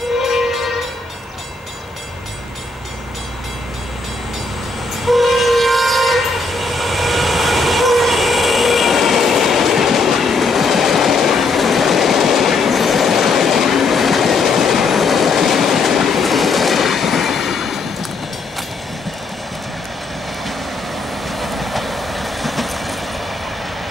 Yeah.